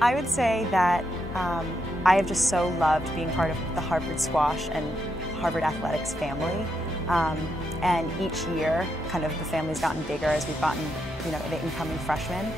I would say that um, I have just so loved being part of the Harvard Squash and Harvard Athletics family. Um, and each year, kind of the family's gotten bigger as we've gotten, you know, the incoming freshmen.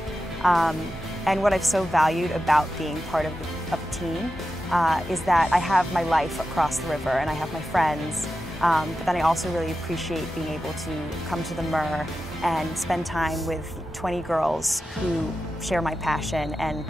Um, and what I've so valued about being part of, the, of a team uh, is that I have my life across the river and I have my friends, um, but then I also really appreciate being able to come to the Murr and spend time with 20 girls who share my passion and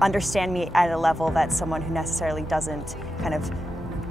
understand me at a level that someone who necessarily doesn't kind of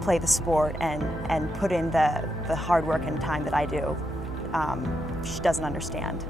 play the sport and, and put in the, the hard work and time that I do, um, she doesn't understand.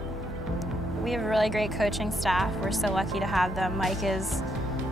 We have a really great coaching staff. We're so lucky to have them. Mike is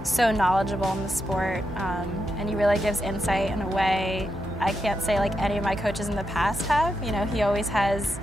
so knowledgeable in the sport um, and he really gives insight in a way I can't say like any of my coaches in the past have. You know, he always has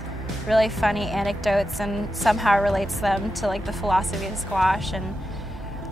really funny anecdotes and somehow relates them to like the philosophy of squash and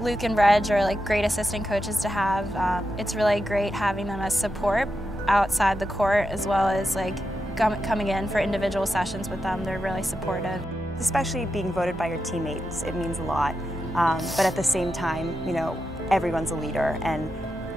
Luke and Reg are like great assistant coaches to have. Um, it's really great having them as support outside the court as well as like coming in for individual sessions with them. They're really supportive. Especially being voted by your teammates, it means a lot. Um, but at the same time, you know, everyone's a leader and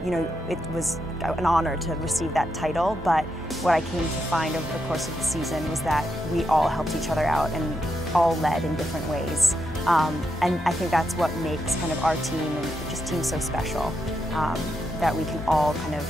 you know, it was an honor to receive that title, but what I came to find over the course of the season was that we all helped each other out and all led in different ways. Um, and I think that's what makes kind of our team and just team so special, um, that we can all kind of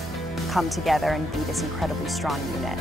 come together and be this incredibly strong unit.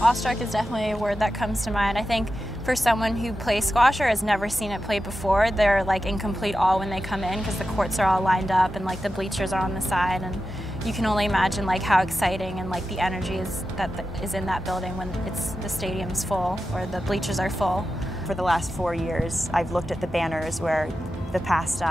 Awestruck is definitely a word that comes to mind. I think for someone who plays squash or has never seen it played before, they're like in complete awe when they come in because the courts are all lined up and like the bleachers are on the side and you can only imagine like how exciting and like the energy is that is in that building when it's the stadium's full or the bleachers are full. For the last four years, I've looked at the banners where the past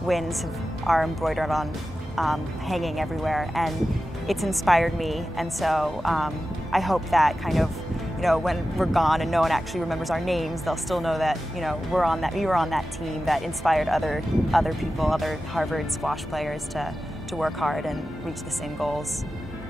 wins are embroidered on, um, hanging everywhere, and it's inspired me. And so um, I hope that kind of, you know, when we're gone and no one actually remembers our names, they'll still know that, you know, we're on that, we were on that team that inspired other, other people, other Harvard squash players to, to work hard and reach the same goals.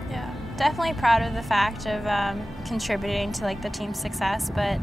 Yeah, definitely proud of the fact of um, contributing to like the team's success, but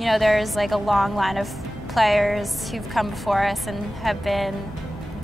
you know, there's like a long line of players who've come before us and have been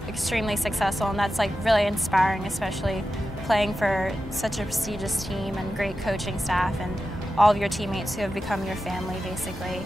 extremely successful, and that's like really inspiring, especially playing for such a prestigious team and great coaching staff and all of your teammates who have become your family basically.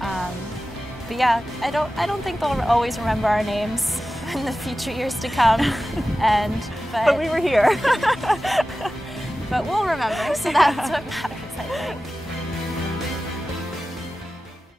Um, but yeah, I don't I don't think they'll always remember our names in the future years to come. and but, but we were here. but we'll remember, so that's what matters, I think.